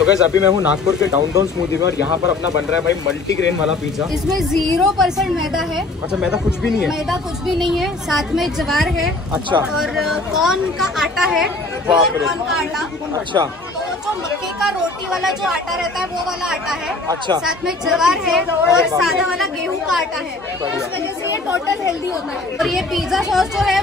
तो गैस अभी मैं हूँ नागपुर के डाउनटाउन स्मूदी में और यहाँ पर अपना बन रहा है भाई मल्टी ग्रेन वाला पिज्जा इसमें ज़ीरो परसेंट मैदा है। अच्छा मैदा कुछ भी नहीं है? मैदा कुछ भी नहीं है साथ में जवार है। अच्छा। और कॉर्न का आटा है। कॉर्न का आटा। अच्छा। तो जो मक्के का रोटी वाला जो आटा रहता है वो वाला आटा है। अच्छा। साथ में जवार है और सादा वाला गेहूँ का आटा है। इस वजह से ये टोटल हेल्दी होता है। और ये पिज्जा सॉस जो है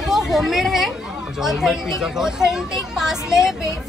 वो होममेड है। sauce? Authentic parsley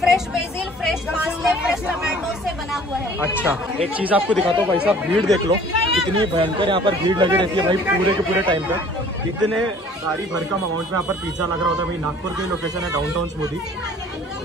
fresh basil fresh parsley fresh tomato से बना हुआ है। अच्छा। एक चीज़ आपको दिखाता हूँ भाई साहब भीड़ देख लो। कितनी भयंकर यहाँ पर भीड़ लगी रहती है भाई पूरे के पूरे टाइम पे। इतने भारी भरकम अमाउंट में यहाँ पर पिज्जा लग रहा होता है भाई। नागपुर की लोकेशन है डाउनटाउन स्मूदी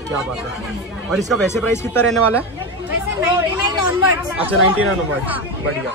क्या बात है। और इसका वैसे प्राइस कितना रहने वाला है? वैसे 99 अच्छा नाइनटी नाइन नंबर बढ़िया।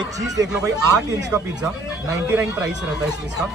एक चीज़ देख लो भाई आठ इंच का पिज्जा 99 प्राइस रहता है इस चीज़ का।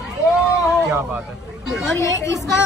क्या बात है। और ये इसका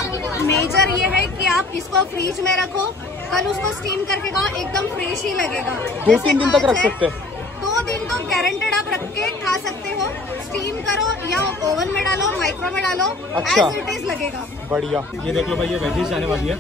मेजर ये है कि आप इसको फ्रीज में रखो कल उसको स्टीम करके खाओ एकदम फ्रेश ही लगेगा। दो तीन दिन तक रख सकते हैं। दो दिन तो गारंटेड आप रख के खा सकते हो। स्टीम करो या ओवन में डालो माइक्रो में डालो अच्छा। एज इट इज़ लगेगा। बढ़िया। ये देख लो भाई ये वेजीज जाने वाली है।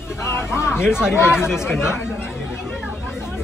ढेर सारी वेजीज है इसके अंदर।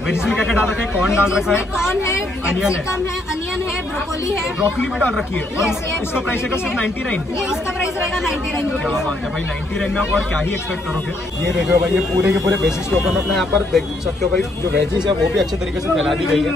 वेजीज में क्या क्या डाल रखा है? कॉर्न डाल रखा है? कॉर्न है अनियन है। अनियन है ब्रोकोली है। ब्रोकली भी डाल रखी है? और इसका प्राइस है सिर्फ़। 99 ये इसका प्राइस रहेगा नाइन्टी नाइन क्या बात है भाई 99 में आप और क्या ही एक्सपेक्ट करोगे? ये देखो भाई ये पूरे के पूरे बेसिस के ऊपर अपना यहाँ पर देख सकते हो भाई जो वेजीज है वो भी अच्छे तरीके से फैला दी गई है।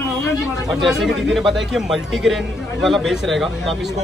और जैसे कि दीदी ने बताया कि मल्टी ग्रेन वाला बेस रहेगा तो आप इसको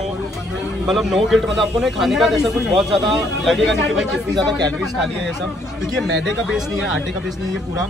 मतलब नो गिल्ट मतलब आपको नहीं खाने का जैसा कुछ बहुत ज़्यादा लगेगा नहीं कि भाई कितनी ज़्यादा कैलोरीज खा ली है ये सब। क्योंकि ये मैदे का बेस नहीं है आटे का बेस नहीं है ये पूरा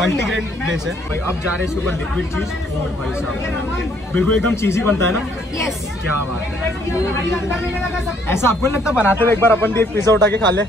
मल्टी ग्रेन बेस है। भाई अब जा रहे हैं इसके ऊपर लिक्विड चीज़ और भाई साहब बिल्कुल एकदम चीजी बनता है ना? यस क्या बात है। ऐसा आपको नहीं लगता बनाते हुए एक बार अपन भी एक पिज्जा उठा के खा ले?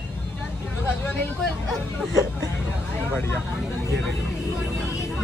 बढ़िया। ये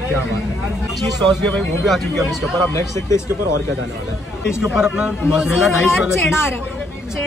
क्या बात है। चीज़ सॉस भी भाई वो भी आ चुकी है अब इसके ऊपर। अब नेक्स्ट देखते हैं इसके ऊपर और क्या जाने वाला है। इसके ऊपर अपना मोजरेला डाइस वाला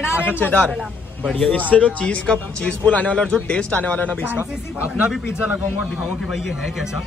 अच्छा चेदार बढ़िया। इससे जो चीज़ का चीज़ पुल आने वाला और जो टेस्ट आने वाला है ना अभी इसका अपना भी पिज्जा लगाऊँगा और दिखाऊँगा कि भाई ये है कैसा।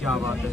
क्या बात है।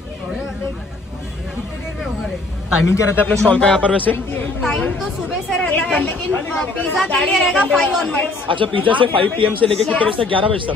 टाइमिंग क्या रहता है अपने स्टॉल का यहाँ पर वैसे? टाइम तो सुबह से रहता है लेकिन पिज्जा के लिए रहेगा फाइव ऑनवर्ड्स अच्छा पिज्जा से 5 पीएम से लेके कितने बजे तक? 11 बजे तक?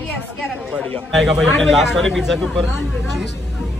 बढ़िया। आएगा भाई अपने लास्ट वाले पिज्जा के ऊपर।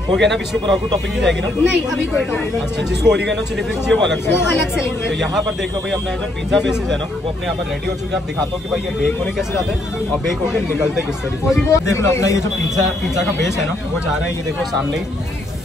हो गया ना इसके ऊपर और कोई टॉपिंग नहीं जाएगी ना? नहीं अभी कोई टॉपिक अच्छा जिसको ओरिगेनो चिली फ्लेक्स चाहिए वो अलग से वो अलग से लेंगे। तो यहाँ पर देख लो भाई अपना जो पिज्जा बेसिस है ना वो अपने यहाँ पर रेडी हो चुके हैं। आप दिखाता हूँ कि भाई ये बेक होने कैसे जाते हैं और बेक होके निकलते किस तरीके से। देख लो अपना ये जो पिज्जा पिज्जा का बेस है ना वो जा रहा है ये देखो सामने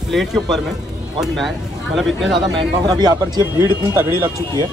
प्लेट के ऊपर में। और मैन मतलब इतने ज़्यादा मैन पावर अभी यहाँ पर चाहिए, भीड़ इतनी तगड़ी लग चुकी है।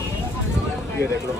ये देख लो।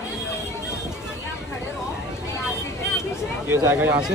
ये जाएगा यहाँ से।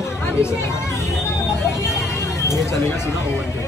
ये चलेगा सीधा ओवन के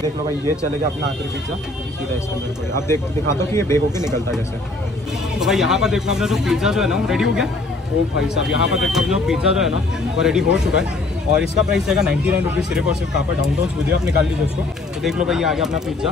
देख लो भाई, ये चलेगा अपना आखिरी पिज्जा सीधा इसके अंदर अब देख, दिखाता हूँ कि ये बेक होके निकलता है जैसे तो भाई यहाँ पर देख लो अपना जो पिज्जा जो है ना रेडी हो गया। ओ भाई साहब यहाँ पर देख जो पिज्जा जो है ना वो रेडी हो चुका है। और इसका प्राइस रहेगा नाइन्टी नाइन रुपीज़ सिर्फ़ और सिर्फ़ कहाँ पर डाउन टाउन स्टूडियो आप निकाल लीजिए उसको। तो देख लो भाई ये आ गया अपना पिज्जा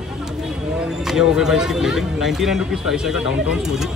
ये हो गई भाई इसकी plating ninety nine rupees price आएगा डाउन टाउन स्मूदी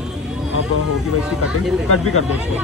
अब होगी भाई इसकी कटिंग कट भी कर दो उसको।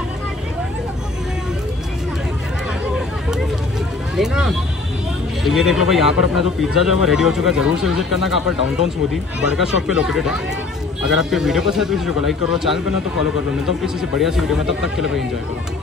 तो ये देख लो भाई यहाँ पर अपना जो पिज्जा जो है वो रेडी हो चुका है। ज़रूर से विज़िट करना कहाँ पर डाउन टाउन स्मूदी बड़का शॉप पे लोकेटेड है। अगर आपके वीडियो पसंद है तो वीडियो को लाइक करो, चैनल पर ना तो फॉलो कर लो। मिलता हूँ किसी से बढ़िया सी वीडियो में, तब तक के लिए एंजॉय करो।